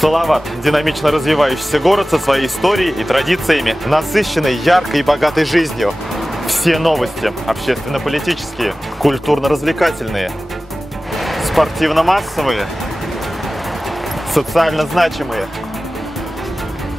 Салават – динамично развивающийся город со своей историей и традициями, насыщенной яркой и богатой жизнью. Все новости – общественно-политические, культурно-развлекательные, спортивно-массовые, социально значимые,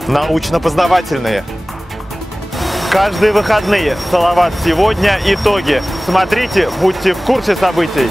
научно-познавательные. Каждые выходные Салават сегодня итоги. Смотрите, будьте в курсе событий.